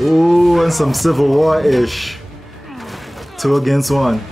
Ooh, and some Civil War-ish. Two against one.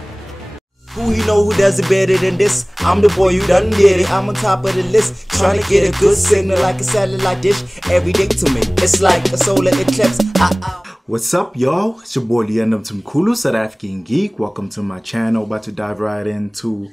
Who you know who does it better than this? I'm the boy you done get it. I'm on top of the list. Trying to get a good signal like a satellite dish. Every day to me, it's like a solar eclipse. I, I What's up, y'all? It's your boy Leandum Tumkulu, South African Geek. Welcome to my channel. About to dive right into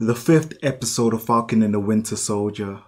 the fifth episode of Falcon and the Winter Soldier.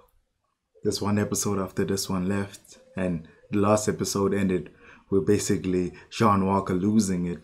There's one episode after this one left, and the last episode ended with basically John Walker losing it.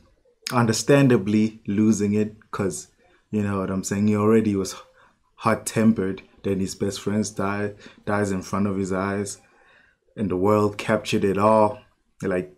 Understandably losing it, because you know what I'm saying. He already was hot tempered. Then his best friends die dies in front of his eyes, and the world captured it all. Like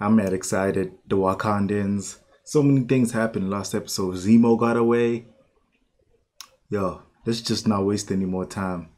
I'm mad excited. The Wakandans. So many things happened last episode. Zemo got away. Yo, let's just not waste any more time.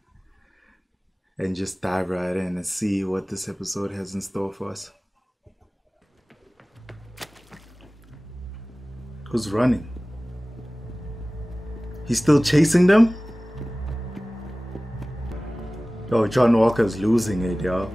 And just dive right in and see what this episode has in store for us. Who's running? He's still chasing them? Oh, John Walker's losing it, y'all.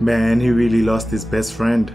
Man, he really lost his best friend.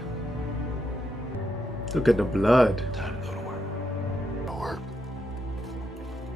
Look at the blood. Time to go to work. Go work.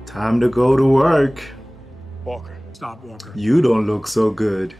Time to go to work. Walker. Stop, Walker. You don't look so good.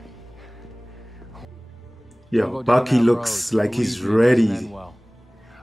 Yo, Bucky looks road. like Believe he's me, it ready.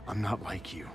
Doesn't end well. I'm not like you.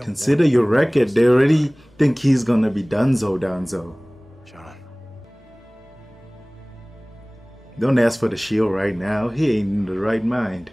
Consider your record. They already think he's gonna be Dunzo Dunzo. John. Don't ask for the shield right now. He ain't in the right mind.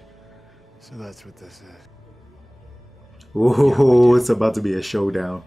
So that's what this is. Oh, it's about to be a showdown.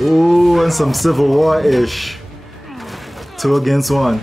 Oh, and some Civil War-ish. Two against one.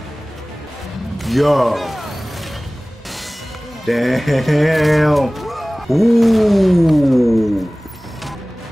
Yo. Damn. Ooh.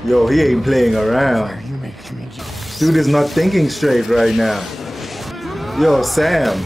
Yo, he ain't playing around. Dude is not thinking straight right now. Yo, Sam.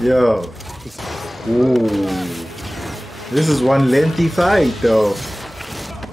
Yo. Ooh. This is one lengthy fight, though.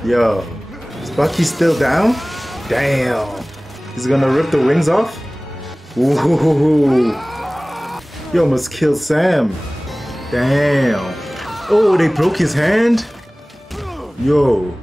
Yo. Is Bucky still down? Damn. He's gonna rip the wings off? Ooh. You almost killed Sam. Damn. Oh, they broke his hand? Yo.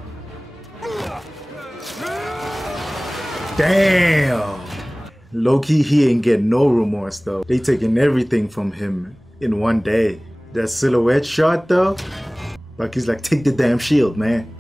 Damn. Loki, he ain't getting no remorse though. They taking everything from him in one day. That silhouette shot though, Bucky's like, take the damn shield, man.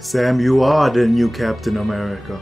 Sam, you are the new Captain America.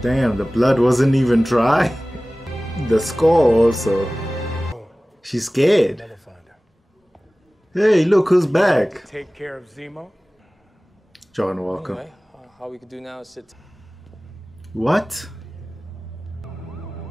Damn, the blood wasn't even dry. The score also. She's scared. Never find her. Hey, look who's back. Take care of Zemo. John Walker. Anyway, uh, all we could do now is sit. What?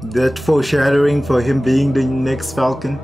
That foreshadowing for him being the next Falcon?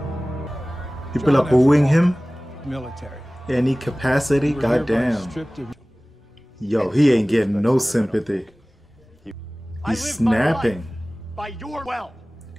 People are booing him? military. Any capacity? We're Goddamn. Yo, he ain't getting no sympathy. He's live my life snapping. by your well.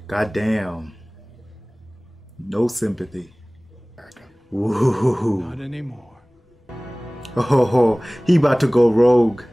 Goddamn. No sympathy. Ooh. Not anymore. Oh, he about to go rogue.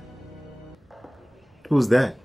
Who's that?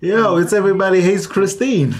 Yo, it's everybody hates Christine.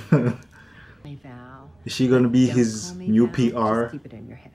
Is she gonna be Don't his call new Val, PR? Keep it in your head.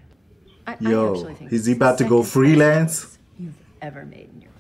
I, I Yo, actually think is he it's about to go freelance? You've ever made in your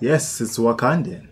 Yes, it's Wakandan.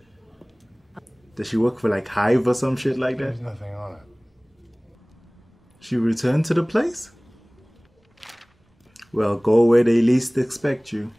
Does she work for like Hive or some shit like that? There's nothing on it. She returned to the place? Well, go where they least expect you.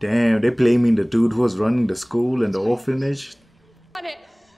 Damn, they blaming the dude who was running the school and the orphanage.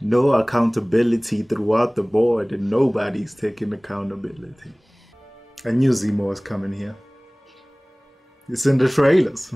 No accountability throughout the board, and nobody's taking accountability. I knew Zemo was coming here. It's in the trailers.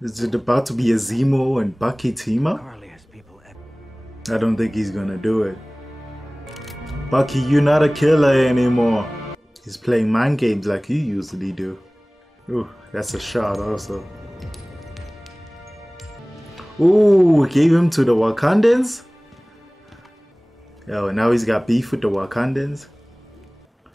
Is it about to be a Zemo and Bucky team up? I don't think he's gonna do it. Bucky, you're not a killer anymore. He's playing mind games like you usually do. Ooh, that's a shot also. Ooh, gave him to the Wakandans? Yo, now he's got beef with the Wakandans?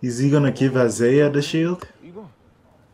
Is he gonna give Isaiah the shield? You go.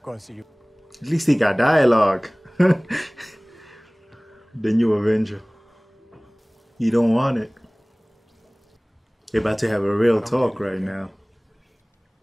Go and see you. At least he got dialogue. the new Avenger. You don't want it. They're about to have a real talk right now.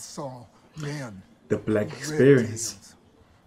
Saw men. The Black Experience. tails.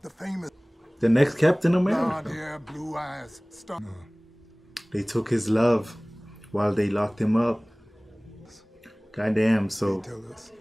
The famous The next Captain America. hair, blue eyes, star. Mm. They took his love while they locked him up. Goddamn, so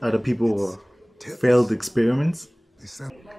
other people were failed experiments.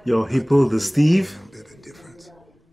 Yo, he pulled the Steve. them did a difference.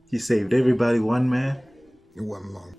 He saved everybody one man. It wasn't long.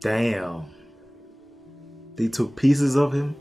Damn. They took pieces of him.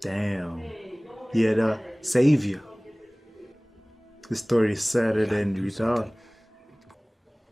Damn. He had a savior. The story is sadder than we thought.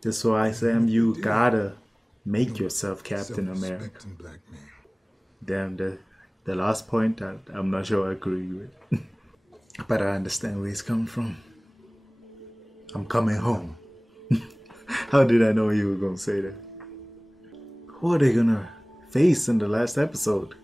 That's why, Sam, you gotta make yourself Captain America. Self-respecting black man. Damn, the, the last point, I, I'm not sure I agree with. but I understand where he's coming from. I'm coming home. How did I know you were gonna say that? Who are they gonna face in the last episode?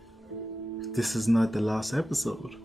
This is not the last episode.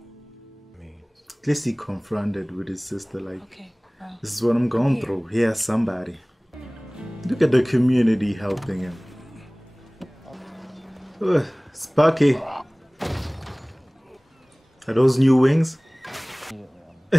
At least he confronted with his sister, like, Okay, this is what I'm going through. He has somebody. Look at the community helping him. Ugh, Sparky. Are those new wings?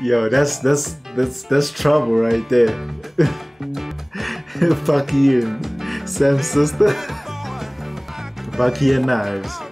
Yo, that's that's that's that's trouble right there. fuck you Sam's sister. Bucky and knives.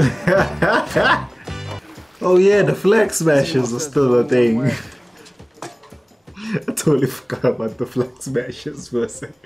oh yeah, the flag smashers are still a thing. I totally forgot about the flag smashers for a second.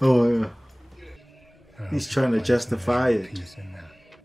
Oh yeah. He's trying to justify it. Peace in.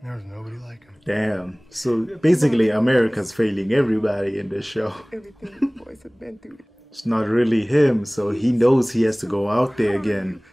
There's nobody like him. Damn. So basically, America's failing everybody in this show. everything you boys have been through. It's not really him, so he knows he has to go out there again.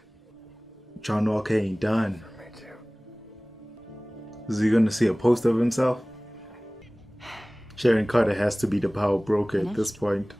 John Walker ain't done. Me too. Is he gonna see a post of himself? Sharon Carter has to be the power broker at this point.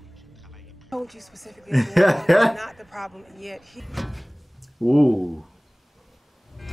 told you specifically that not the problem, yet he. Ooh.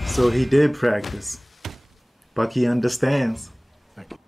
So he did practice. Bucky understands.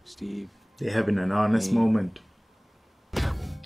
Steve. They're having an honest moment.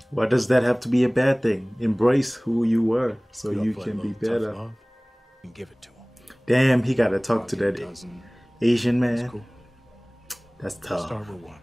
Why does that have to be a bad thing? Embrace who you were so you can be better. And give it to him. Damn, he gotta talk to that Doesn't. Asian man. That's tough. Start with one.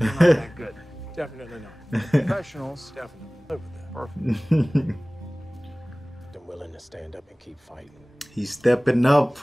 Not that good. Definitely not. Professionals, definitely. Over there. Perfect. Been willing to stand up and keep fighting. He's stepping up.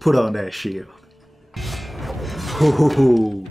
Put on that shield. Ooh.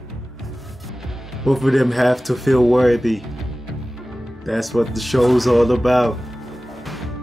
Both of them have to feel worthy. That's what the show's all about.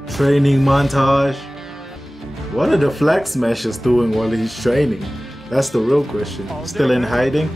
Training montage. What are the flag smashers doing while he's training? That's the real question. Still in hiding?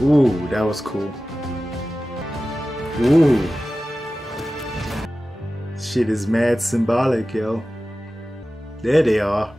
Ooh, that was cool. Ooh. Shit is mad symbolic, yo. There they are.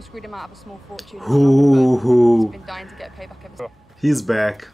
screwed him out of a small fortune. Ooh, hoo. He's been dying to get payback ever since. He's back.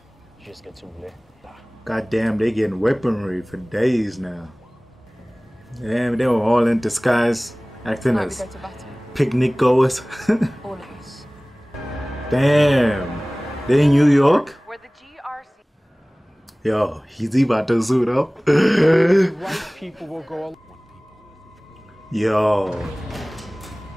Just get too. God damn, they getting weaponry for days now. Damn, they were all in disguise, acting Tonight as go picnic goers. All of us. damn. They in New York? Where the GRC. Yo, he's about to suit up. Right people will go. Yo.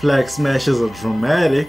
Flag smashers are dramatic.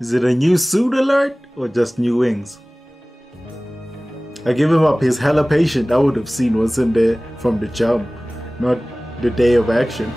Is it a new suit alert or just new wings? I give him up. He's hella patient. I would have seen what's in there from the jump, not the day of action.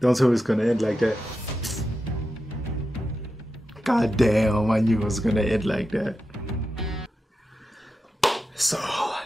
Don't tell me it's gonna end like that. God damn, I knew it was gonna end like that. So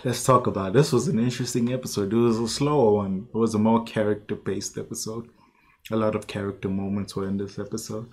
let's talk about it. this. Was an interesting episode. It was a slower one. It was a more character-based episode. A lot of character moments were in this episode.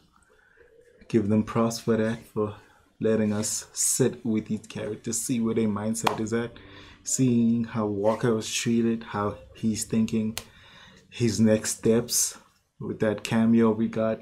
Give them props for that, for letting us sit with each character, see where their mindset is at, seeing how Walker was treated, how he's thinking, his next steps with that cameo we got.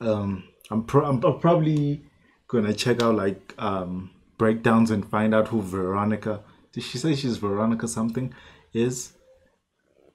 Um, I'm, pro- I'm probably gonna check out like um breakdowns and find out who Veronica. Did she say she's Veronica something? Is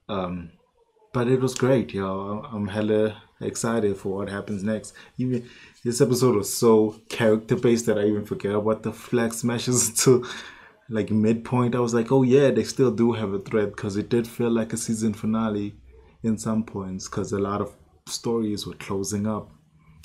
um, but it was great, yo. I'm hella excited for what happens next. Even this episode was so character based that I even forget about the flag smashers until like midpoint, I was like, oh yeah, they still do have a thread because it did feel like a season finale in some points because a lot of stories were closing up,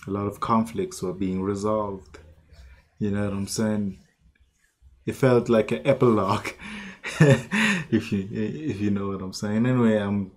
a lot of conflicts were being resolved. You know what I'm saying? It felt like an epilogue, if you if you know what I'm saying. Anyway, I'm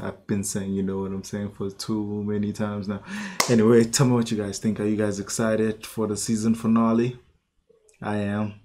I've been saying you know what I'm saying for too many times now. Anyway, tell me what you guys think. Are you guys excited for the season finale? I am.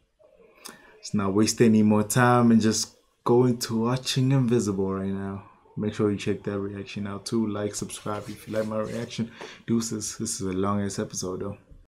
Let's not waste any more time and just go into watching Invincible right now. Make sure you check that reaction out too. Like, subscribe if you like my reaction. Deuces. This is the longest episode though.